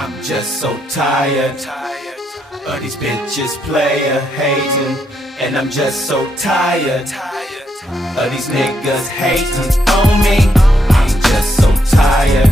I'm just so tired. Of these bitches player hating, and I'm just so tired. Of these niggas hating on me. I'm just so tired.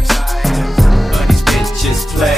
Of these bitches player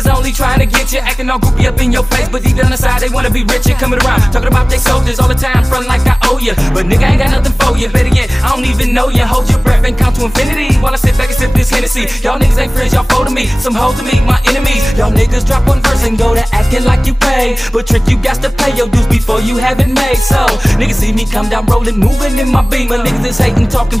Niggas only trying to get you, acting all goofy up in your face, but deep down inside they wanna be rich and coming around, talking about they soldiers all the time, front like I owe you. But nigga I ain't got nothing for you. Better yet, I don't even know you. Hold your breath and count to infinity while I sit back and sip this Hennessy. Y'all niggas ain't friends, y'all foe to me. Some hoes to me, my enemies. Y'all niggas drop one verse and go to acting like you pay, but trick you got to pay your dues before you have it made. So niggas see me come down rolling, moving in my beamer. Niggas is hating, talking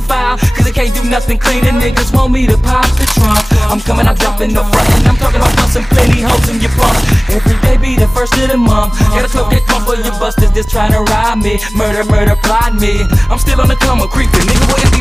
foul, cause they can't do nothing clean. And niggas want me to pop the trunk. I'm coming out dropping no front, and I'm talking about busting plenty hoes in your pump. Every day be the first of the month. Got a 12 get come for your busters just trying to ride me. Murder, murder, plot me. I'm still on the come, I'm creeping. Nigga, what empty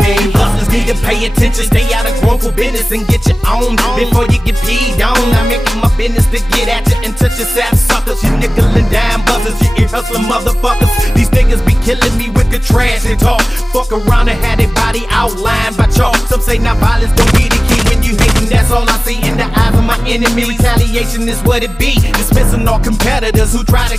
me. Hustlers need to pay attention, stay out of wrongful business and get your own before you get peed on. I make it my business to get at you and touch your sap suckers. You nickel and dime buzzers, you ear hustling motherfuckers. These niggas be killing me with the trash they talk. Fuck around and had their body outlined by chalk. Some say now violence don't be the key when you hating. That's all I see in the eyes of my enemy. Retaliation is what it be. Dismissing all competitors who try to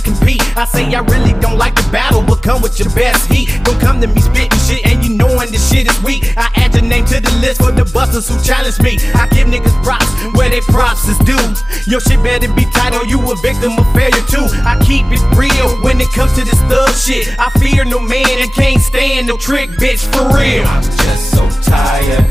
compete. I say I really don't like the battle, but come with your best heat. Don't come to me spitting shit and you this shit is weak. I add your name to the list for the busters who challenge me. I give niggas props where they props is due. Your shit better be tight or you a victim of failure too. I keep it real when it comes to this thug shit. I fear no man and can't stand no trick, bitch, for real. I'm just so tired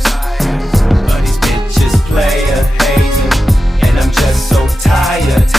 these bitches player hating, and I'm just so tired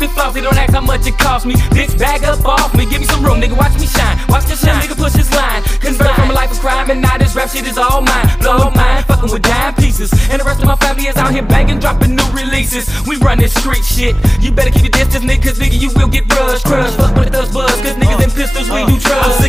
top and flossy. Don't ask how much it cost me. Bitch, bag up off me. Give me some room, nigga. Watch me shine. Watch this shine. Nigga, push this line. Convert from a life of crime, and now this rap shit is all mine. Blow mine, fucking with dime pieces. And the rest of my family is out here banging, dropping new releases. We run this street shit. You better keep your distance, nigga, cause nigga, you will get brushed. Crushed, fuck with the buzz, cause niggas and pistols, we do trust.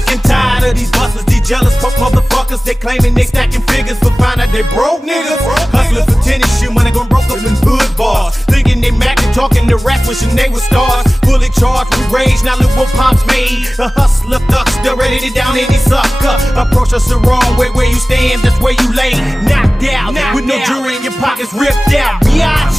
Tired of these busters, these jealous punk motherfuckers. They claiming they stacking figures, but find out they broke niggas. Hustlers for tennis shoe, money gon' broke up in hood bars. Thinking they Mac and talking to rap, wishing they were stars. Fully charged with rage, now look what pops made. A hustler thugs, still ready to down any sucker. Approach us the wrong way, where you stand, that's where you lay. Knocked out, with no jewelry in your pockets ripped out. Biatch,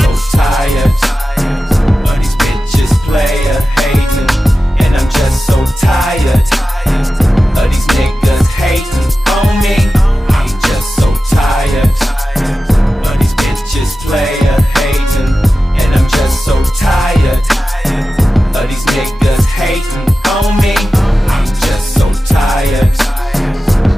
so tired